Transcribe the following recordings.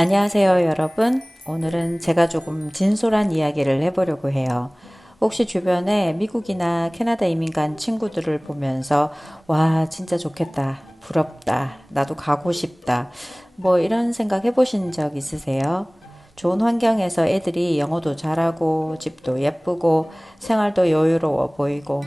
안녕하세요, 여러분. 오늘은 제가 조금 진솔한 이야기를 해보려고 해요. 혹시 주변에 미국이나 캐나다 이민 간 친구들을 보면서, 와, 진짜 좋겠다. 부럽다. 나도 가고 싶다. 뭐 이런 생각 해보신 적 있으세요? 좋은 환경에서 애들이 영어도 잘하고, 집도 예쁘고, 생활도 여유로워 보이고,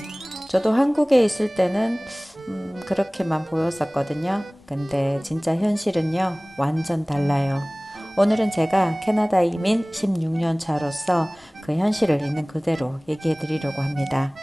저도 한국에 있을 때는 음, 그렇게만 보였었거든요. 근데 진짜 현실은요, 완전 달라요. 오늘은 제가 캐나다 이민 16년 차로서 그 현실을 있는 그대로 얘기해 드리려고 합니다.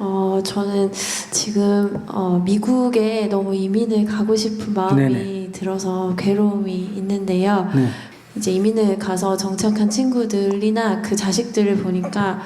어, 저는 지금 어, 미국에 너무 이민을 가고 싶은 마음이 네네. 들어서 괴로움이 있는데요. 네. 이제 이민을 가서 정착한 친구들이나 그 자식들을 보니까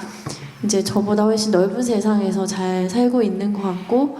이제 저보다 훨씬 넓은 세상에서 잘 살고 있는 것 같고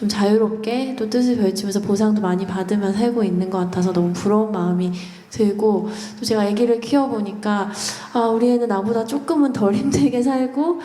좀 자유롭게 또 뜻을 별치면서 보상도 많이 받으며 살고 있는 것 같아서 너무 부러운 마음이 들고 또 제가 아기를 키워보니까 아 우리 애는 나보다 조금은 덜 힘들게 살고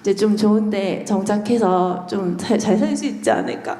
이제 좀 좋은데 정착해서 좀 잘 살 수 있지 않을까.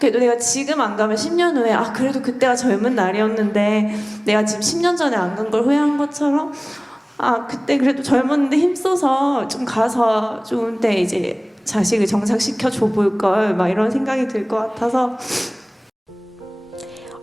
그래도 내가 지금 안 가면 10년 후에 아 그래도 그때가 젊은 날이었는데 내가 지금 10년 전에 안 간 걸 후회한 것처럼 아 그때 그래도 젊었는데 힘써서 좀 가서 좋은데 이제 자식을 정착시켜 줘볼 걸 막 이런 생각이 들 것 같아서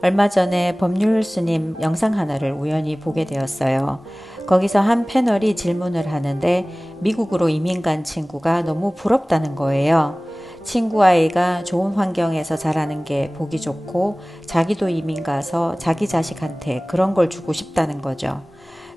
얼마 전에 법률 스님 영상 하나를 우연히 보게 되었어요. 거기서 한 패널이 질문을 하는데 미국으로 이민 간 친구가 너무 부럽다는 거예요. 친구 아이가 좋은 환경에서 자라는 게 보기 좋고 자기도 이민 가서 자기 자식한테 그런 걸 주고 싶다는 거죠.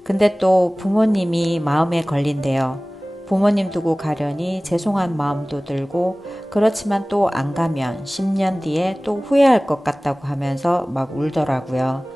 근데 또 부모님이 마음에 걸린대요. 부모님 두고 가려니 죄송한 마음도 들고 그렇지만 또 안 가면 10년 뒤에 또 후회할 것 같다고 하면서 막 울더라고요.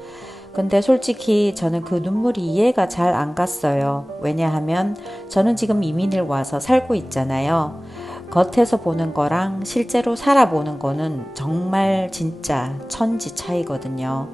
근데 솔직히 저는 그 눈물이 이해가 잘 안 갔어요. 왜냐하면 저는 지금 이민을 와서 살고 있잖아요. 겉에서 보는 거랑 실제로 살아보는 거는 정말 진짜 천지 차이거든요.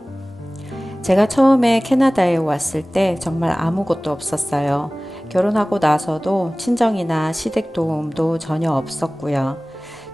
제가 처음에 캐나다에 왔을 때 정말 아무것도 없었어요. 결혼하고 나서도 친정이나 시댁 도움도 전혀 없었고요.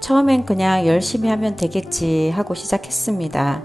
처음엔 그냥 열심히 하면 되겠지 하고 시작했습니다.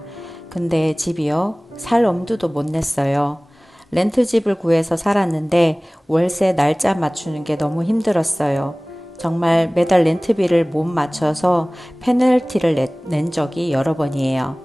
근데 집이요? 살 엄두도 못 냈어요. 렌트집을 구해서 살았는데 월세 날짜 맞추는 게 너무 힘들었어요. 정말 매달 렌트비를 못 맞춰서 페널티를 내, 낸 적이 여러 번이에요.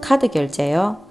카드 결제요?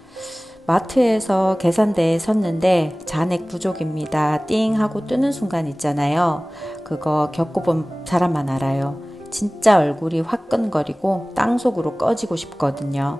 마트에서 계산대에 섰는데 잔액 부족입니다. 띵 하고 뜨는 순간 있잖아요. 그거 겪어본 사람만 알아요. 진짜 얼굴이 화끈거리고 땅속으로 꺼지고 싶거든요.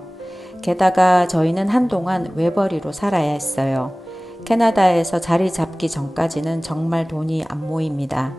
게다가 저희는 한동안 외벌이로 살아야 했어요. 캐나다에서 자리 잡기 전까지는 정말 돈이 안 모입니다.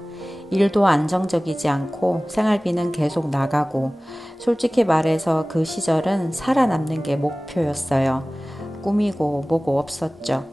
일도 안정적이지 않고 생활비는 계속 나가고 솔직히 말해서 그 시절은 살아남는 게 목표였어요. 꿈이고 뭐고 없었죠.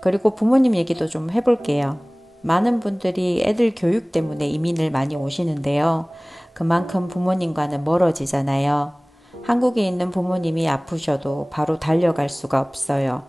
그리고 부모님 얘기도 좀 해볼게요. 많은 분들이 애들 교육 때문에 이민을 많이 오시는데요. 그만큼 부모님과는 멀어지잖아요. 한국에 있는 부모님이 아프셔도 바로 달려갈 수가 없어요.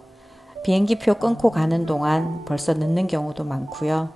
비행기표 끊고 가는 동안 벌써 늦는 경우도 많고요.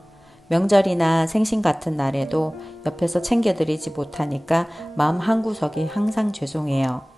명절이나 생신 같은 날에도 옆에서 챙겨드리지 못하니까 마음 한구석이 항상 죄송해요.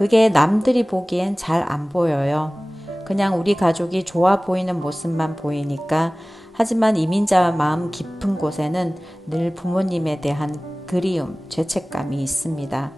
그게 남들이 보기엔 잘 안 보여요. 그냥 우리 가족이 좋아 보이는 모습만 보이니까 하지만 이민자 마음 깊은 곳에는 늘 부모님에 대한 그리움, 죄책감이 있습니다.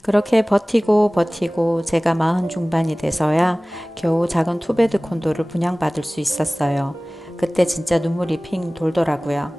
그렇게 버티고 버티고 제가 마흔 중반이 돼서야 겨우 작은 투베드 콘도를 분양받을 수 있었어요. 그때 진짜 눈물이 핑 돌더라고요.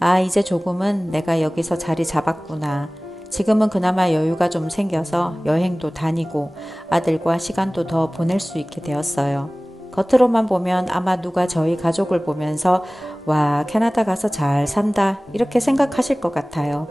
아, 이제 조금은 내가 여기서 자리 잡았구나. 지금은 그나마 여유가 좀 생겨서 여행도 다니고 아들과 시간도 더 보낼 수 있게 되었어요. 겉으로만 보면 아마 누가 저희 가족을 보면서 와, 캐나다 가서 잘 산다. 이렇게 생각하실 것 같아요.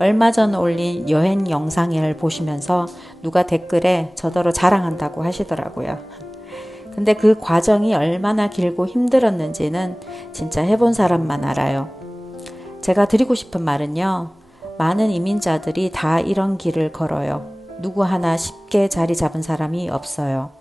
얼마 전 올린 여행 영상을 보시면서 누가 댓글에 저더러 자랑한다고 하시더라고요. 근데 그 과정이 얼마나 길고 힘들었는지는 진짜 해본 사람만 알아요. 제가 드리고 싶은 말은요. 많은 이민자들이 다 이런 길을 걸어요. 누구 하나 쉽게 자리 잡은 사람이 없어요.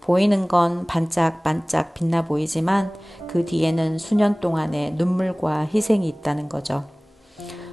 보이는 건 반짝반짝 빛나 보이지만 그 뒤에는 수년 동안의 눈물과 희생이 있다는 거죠.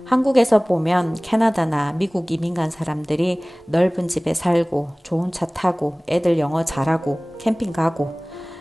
한국에서 보면 캐나다나 미국 이민 간 사람들이 넓은 집에 살고 좋은 차 타고 애들 영어 잘하고 캠핑 가고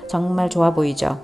정말 좋아 보이죠.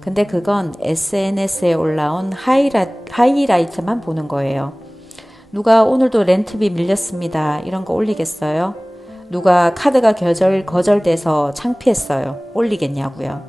근데 그건 SNS에 올라온 하이라, 하이라이트만 보는 거예요. 누가 오늘도 렌트비 밀렸습니다. 이런 거 올리겠어요? 누가 카드가 거절, 거절돼서 창피했어요. 올리겠냐고요.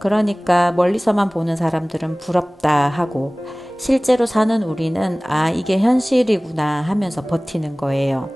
그러니까 멀리서만 보는 사람들은 부럽다 하고 실제로 사는 우리는 아, 이게 현실이구나 하면서 버티는 거예요.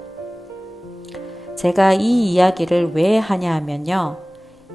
제가 이 이야기를 왜 하냐 하면요.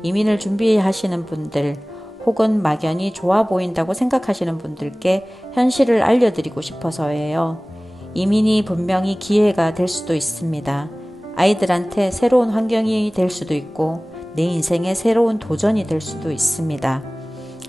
이민을 준비하시는 분들 혹은 막연히 좋아 보인다고 생각하시는 분들께 현실을 알려드리고 싶어서예요. 이민이 분명히 기회가 될 수도 있습니다. 아이들한테 새로운 환경이 될 수도 있고 내 인생의 새로운 도전이 될 수도 있습니다.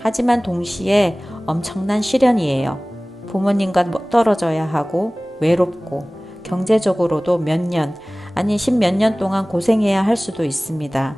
하지만 동시에 엄청난 시련이에요. 부모님과 뭐 떨어져야 하고 외롭고 경제적으로도 몇 년, 아니 십몇 년 동안 고생해야 할 수도 있습니다.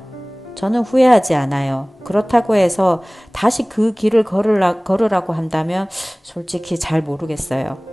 저는 후회하지 않아요. 그렇다고 해서 다시 그 길을 걸으라, 걸으라고 한다면 솔직히 잘 모르겠어요.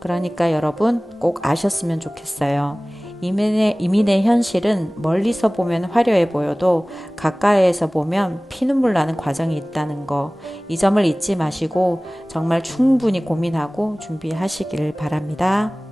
그러니까 여러분 꼭 아셨으면 좋겠어요. 이민의, 이민의 현실은 멀리서 보면 화려해 보여도 가까이에서 보면 피눈물 나는 과정이 있다는 거. 이 점을 잊지 마시고 정말 충분히 고민하고 준비하시길 바랍니다.